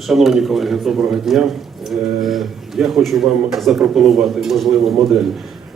Шановні колеги, доброго дня. Е, Я хочу вам запропонувати, можливо, модель,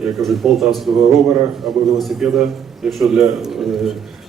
як кажуть, полтавського ровера або велосипеда, якщо для е,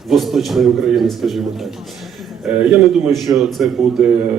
восточної України, скажімо так. Е, Я не думаю, що це буде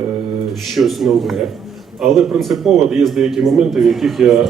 щось нове, але принципово є деякі моменти, в яких я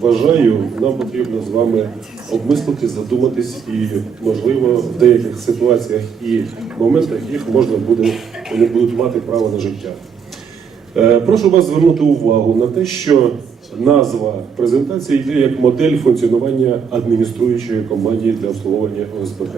вважаю, нам потрібно з вами обмислити, задуматись і, можливо, в деяких ситуаціях і моментах їх можна буде, вони будуть мати право на життя. Е, Прошу вас звернути увагу на те, що назва презентації йде як модель функціонування адмініструючої компанії для обслуговування ОСББ.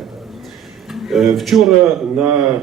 Е, Вчора, на,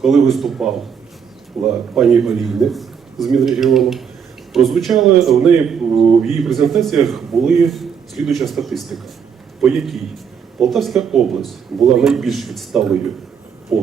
коли виступала пані Олійник з Мінрегіону, прозвучала в неї в її презентаціях були слідуча статистика, по якій Полтавська область була найбільш відсталою по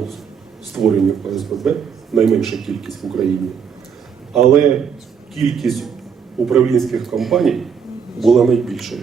створенню ОСББ, найменша кількість в Україні, але кількість управлінських компаній була найбільшою.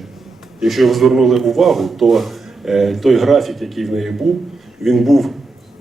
Якщо ви звернули увагу, то е, той графік, який в неї був, він був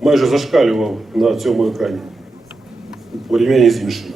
майже зашкалював на цьому екрані у порівнянні з іншими.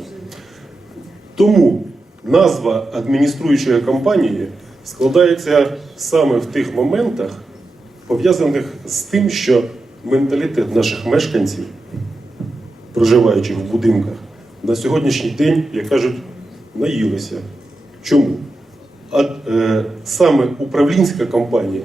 Тому назва адмініструючої компанії складається саме в тих моментах, пов'язаних з тим, що менталітет наших мешканців, проживаючих в будинках, на сьогоднішній день, як кажуть, наїлися. Чому? А е, саме управлінська компанія,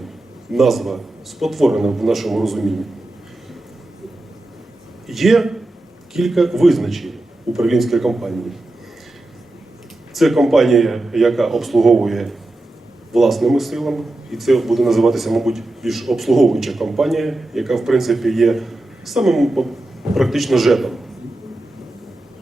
назва спотворена в нашому розумінні, є кілька визначень управлінської компанії. Це компанія, яка обслуговує власними силами, і це буде називатися, мабуть, більш обслуговуюча компанія, яка, в принципі, є самим практично ЖЕДом.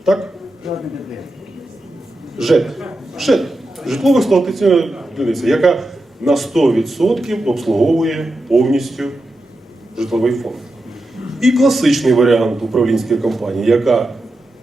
Так? ЖЕД. ЖЕД. Житлово експлуатаційна одиниця, яка на 100% обслуговує повністю житловий фонд. І класичний варіант управлінської компанії, яка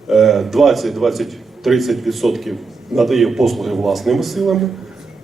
е, 20, 20, 30% надає послуги власними силами,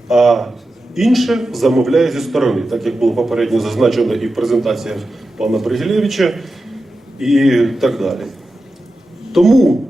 а інше замовляє зі сторони, так як було попередньо зазначено і в презентаціях пана Бригілєвича, і так далі. Тому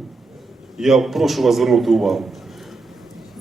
я прошу вас звернути увагу.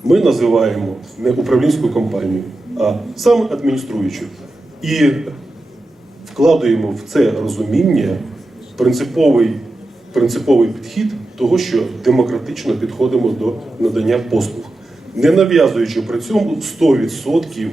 Ми називаємо не управлінську компанію, а саме адмініструючу. І вкладаємо в це розуміння принциповий, принциповий підхід того, що демократично підходимо до надання послуг, не нав'язуючи при цьому 100%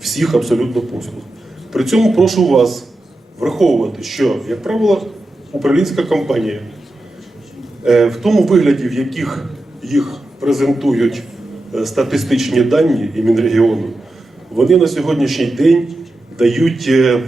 всіх абсолютно послуг. При цьому прошу вас враховувати, що, як правило, управлінська компанія е, в тому вигляді, в яких їх презентують е, статистичні дані і Мінрегіону, вони на сьогоднішній день дають е,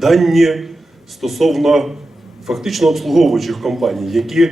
дані стосовно фактично обслуговуючих компаній, які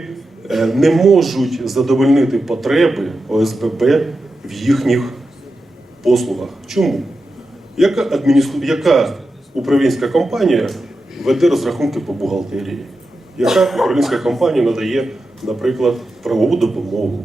не можуть задовольнити потреби ОСББ в їхніх послугах. Чому? Яка, адміністру... Яка управлінська компанія веде розрахунки по бухгалтерії? Яка управлінська компанія надає, наприклад, правову допомогу?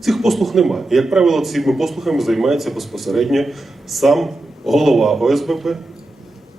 Цих послуг немає. І, як правило, цими послугами займається безпосередньо сам голова ОСБП,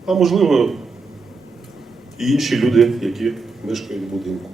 а можливо, і інші люди, які мешкають в будинку.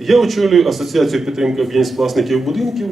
Я очолюю Асоціацію підтримки об'єднань власників будинків,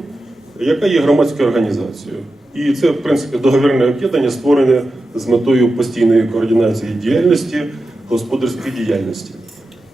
яка є громадською організацією. І це, в принципі, договірне об'єднання, створене з метою постійної координації діяльності, господарської діяльності.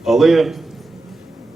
Але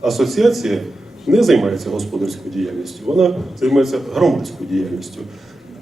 асоціація не займається господарською діяльністю, вона займається громадською діяльністю.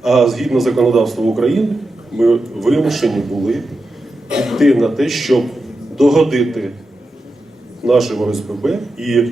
А згідно законодавства України, ми вимушені були йти на те, щоб догодити нашим ОСББ і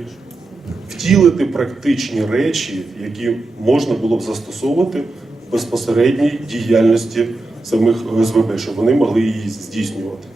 втілити практичні речі, які можна було б застосовувати в безпосередній діяльності самих ОСББ, щоб вони могли її здійснювати.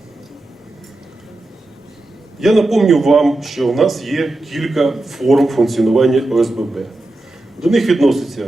Я напомню вам, що у нас є кілька форм функціонування ОСББ. До них відноситься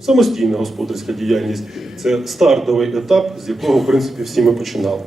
самостійна господарська діяльність, це стартовий етап, з якого, в принципі, всі ми починали.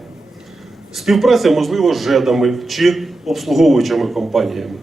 Співпраця, можливо, з ЖЕДами чи обслуговуючими компаніями,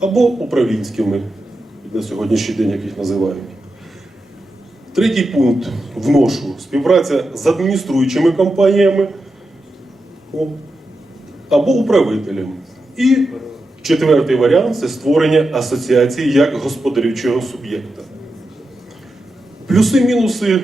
або управлінськими на сьогоднішній день, як їх називають. Третій пункт вношу співпраця з адмініструючими компаніями або управителем. І четвертий варіант це створення асоціації як господарюючого суб'єкта. Плюси-мінуси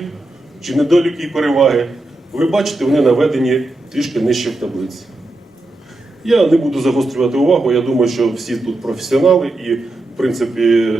чи недоліки і переваги, ви бачите, вони наведені трішки нижче в таблиці. Я не буду загострювати увагу, я думаю, що всі тут професіонали і, в принципі,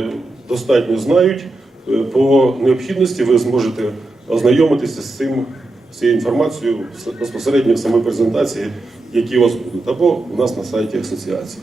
достатньо знають. Е, По необхідності ви зможете ознайомитися з цим, цією інформацією безпосередньо в самій презентації, які у вас будуть, або у нас на сайті асоціації.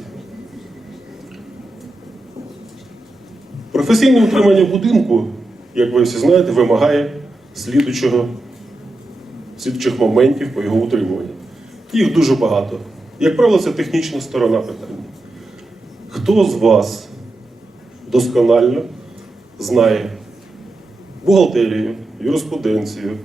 Професійне утримання будинку, як ви всі знаєте, вимагає слідучих моментів по його утримуванню. Їх дуже багато. Як правило, це технічна сторона питання. Хто з вас досконально знає бухгалтерію, юриспруденцію,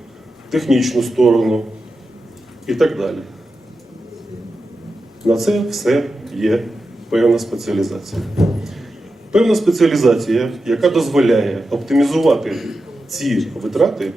технічну сторону і так далі? На це все є певна спеціалізація. Певна спеціалізація, яка дозволяє оптимізувати ці витрати,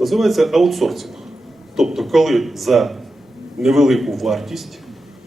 називається аутсорсинг. Тобто, коли за невелику вартість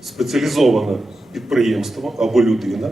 спеціалізоване підприємство або людина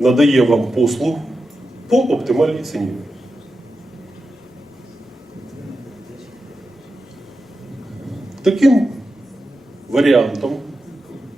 надає вам послуг по оптимальній ціні. Таким варіантом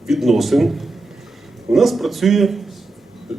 відносин у нас працює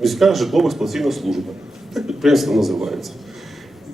міська житлово-експлуатаційна служба. Так підприємство називається.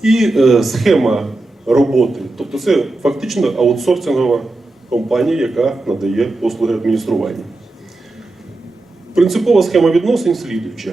І е, схема роботи, тобто це фактично аутсорсингова компанія, яка надає послуги адміністрування. Принципова схема відносин слідуюча.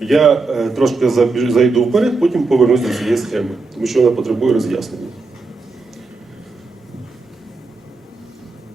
Я е, трошки зайду вперед, потім повернуся до цієї схеми, тому що вона потребує роз'яснення.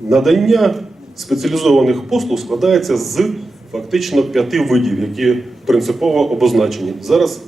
Надання спеціалізованих послуг складається з фактично п'яти видів, які принципово обозначені. Зараз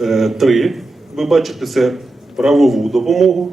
е, три. Ви бачите, це правову допомогу,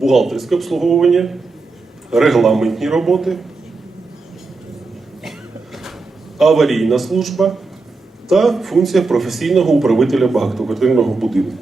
бухгалтерське обслуговування, регламентні роботи, аварійна служба та функція професійного управителя багатоквартирного будинку.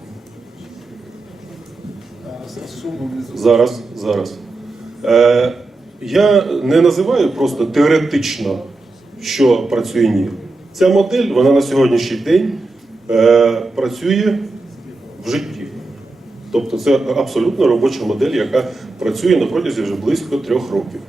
Зараз, зараз. Е, я не називаю просто теоретично, що працює ні. Ця модель, вона на сьогоднішній день е, працює в житті. Тобто це абсолютно робоча модель, яка працює на протязі вже близько трьох років.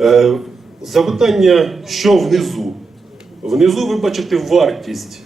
Е, запитання, що внизу? Внизу ви бачите вартість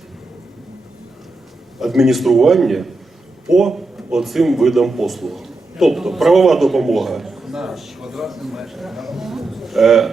адміністрування по оцим видам послуг. Тобто правова допомога. Е,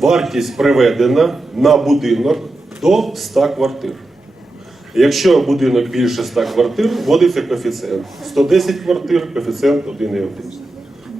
вартість приведена на будинок до 100 квартир. Якщо будинок більше 100 квартир, вводиться коефіцієнт. 110 квартир, коефіцієнт 1,1.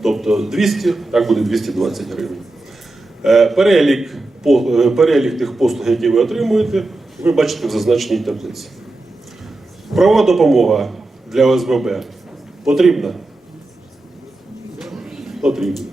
Тобто 200, так буде 220 гривень. Е, Перелік, е, перелік тих послуг, які ви отримуєте, ви бачите в зазначеній таблиці. Правова допомога для ОСББ потрібна? Потрібна.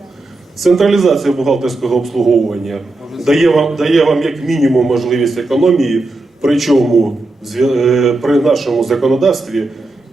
Централізація бухгалтерського обслуговування дає вам, дає вам як мінімум можливість економії, причому е, при нашому законодавстві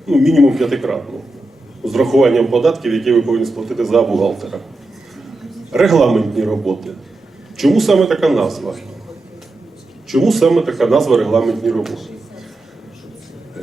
ну, мінімум п'ятикратну, з врахуванням податків, які ви повинні сплатити за бухгалтера. Регламентні роботи. Чому саме така назва? Чому саме така назва регламентні роботи?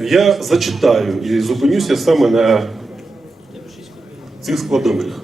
Я зачитаю і зупинюся саме на цих складових.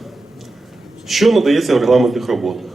Що надається в регламентних роботах?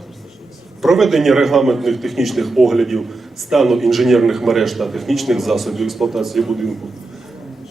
Проведення регламентних технічних оглядів стану інженерних мереж та технічних засобів експлуатації будинку,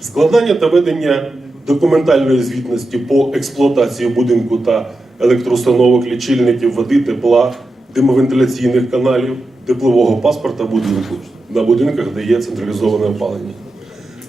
складання та ведення документальної звітності по експлуатації будинку та електроустановок, лічильників води, тепла, димовентиляційних каналів, теплового паспорта будинку на будинках, де є централізоване опалення.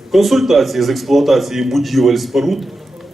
Консультації з експлуатації будівель, споруд,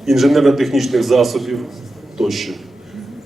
інженерно-технічних засобів тощо.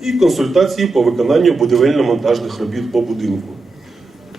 І консультації по виконанню будівельно-монтажних робіт по будинку.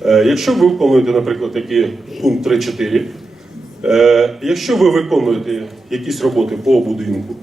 Е, Якщо ви виконуєте, наприклад, такий пункт 3.4, е, якщо ви виконуєте якісь роботи по будинку,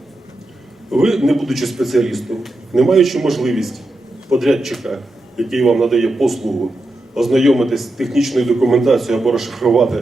ви, не будучи спеціалістом, не маючи можливість подрядчика, який вам надає послугу, ознайомитись з технічною документацією або розшифрувати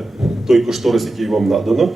той кошторис, який вам надано,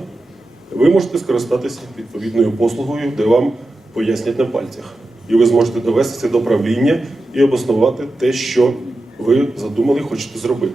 ви можете скористатися відповідною послугою, де вам пояснять на пальцях. і ви зможете довести це до правління і обоснувати те, що ви задумали, хочете зробити.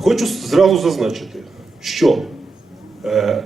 Хочу зразу зазначити, що е,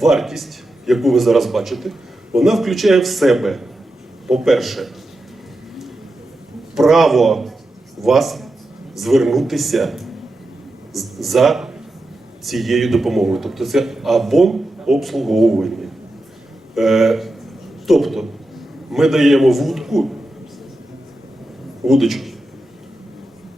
вартість, яку ви зараз бачите, вона включає в себе, по-перше, право вас звернутися за цією допомогою. Тобто це абон обслуговування. Е, тобто ми даємо вудку, вудочку,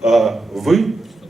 а ви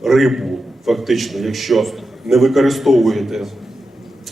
рибу, фактично, якщо не використовуєте,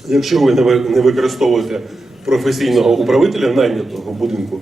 якщо ви- не використовуєте професійного управителя найнятого будинку,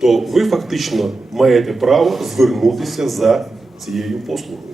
то ви фактично маєте право звернутися за цією послугою.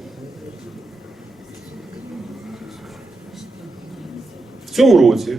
В цьому році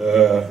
е,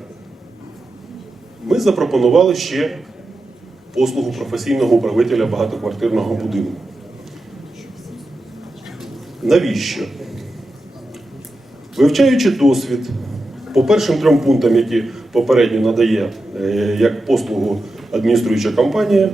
ми запропонували ще послугу професійного управителя багатоквартирного будинку. Навіщо? Вивчаючи досвід по першим трьом пунктам, які попередньо надає е, як послугу адмініструюча компанія,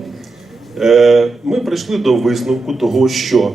е, ми прийшли до висновку того, що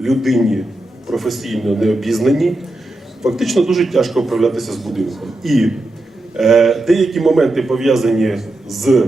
людині професійно необізнаній фактично дуже тяжко управлятися з будинком. І е, деякі моменти пов'язані з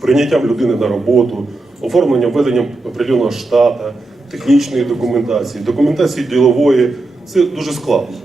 прийняттям людини на роботу, оформленням веденням определеного штата, технічної документації, документації ділової це дуже складно.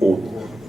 От.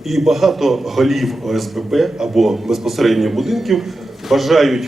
І багато голів ОСББ або безпосередньо будинків бажають,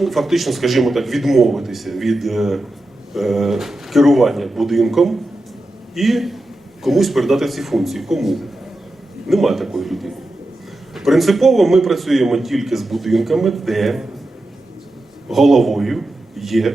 ну, фактично, скажімо так, відмовитися від е, е, керування будинком і комусь передати ці функції. Кому? Немає такої людини. Принципово ми працюємо тільки з будинками, де головою є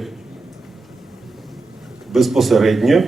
безпосередньо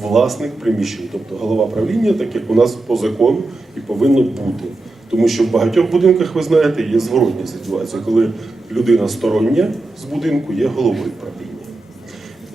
власник приміщень, тобто голова правління, так як у нас по закону і повинно бути. Тому що в багатьох будинках, ви знаєте, є зворотня ситуація, коли людина стороння з будинку є головою правління.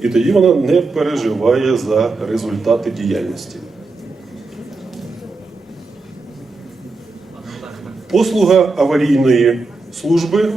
І тоді вона не переживає за результати діяльності. Послуга аварійної служби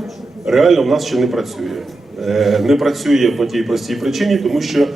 реально в нас ще не працює. Е, Не працює по тій простій причині, тому що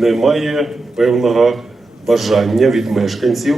немає певного бажання від мешканців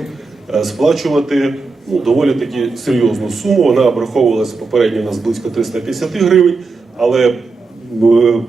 е, сплачувати ну, доволі таки серйозну суму. Вона обраховувалася попередньо у нас близько 350 гривень, але е,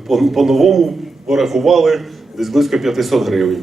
по- по-новому порахували десь близько 500 гривень.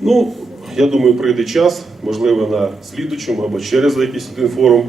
Ну, я думаю, прийде час, можливо, на слідучому або через якийсь один форум.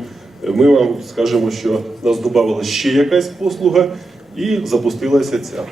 Ми вам скажемо, що нас додавалася ще якась послуга і запустилася ця.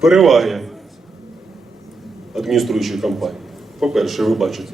Переваги адмініструючої компанії. По-перше, ви бачите,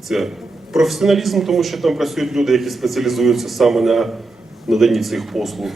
це професіоналізм, тому що там працюють люди, які спеціалізуються саме на наданні цих послуг,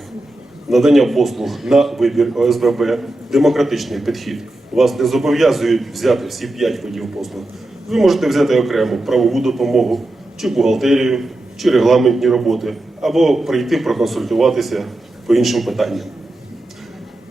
надання послуг на вибір ОСББ, демократичний підхід. Вас не зобов'язують взяти всі п'ять видів послуг. Ви можете взяти окремо правову допомогу, чи бухгалтерію, чи регламентні роботи, або прийти проконсультуватися по іншим питанням.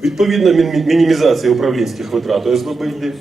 Відповідна мінімізація управлінських витрат ОСББ йде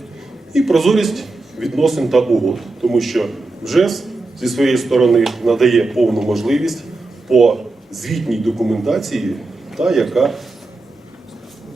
і прозорість відносин та угод, тому що ЖЕС зі своєї сторони надає повну можливість по звітній документації, та яка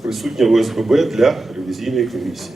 присутня в ОСББ для ревізійної комісії.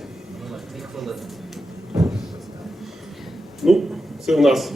Ну, це в нас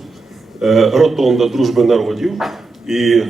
ротонда дружби народів і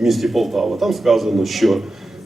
в місті Полтава. Там сказано, що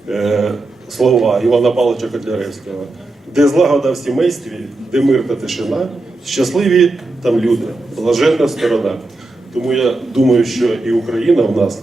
е, слова Івана Павловича Котляревського, де злагода в сімействі, де мир та тишина, щасливі там люди, блаженна сторона. Тому я думаю, що і Україна в нас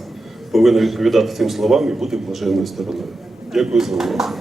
повинна відповідати цим словам і бути блаженною стороною. Дякую за увагу.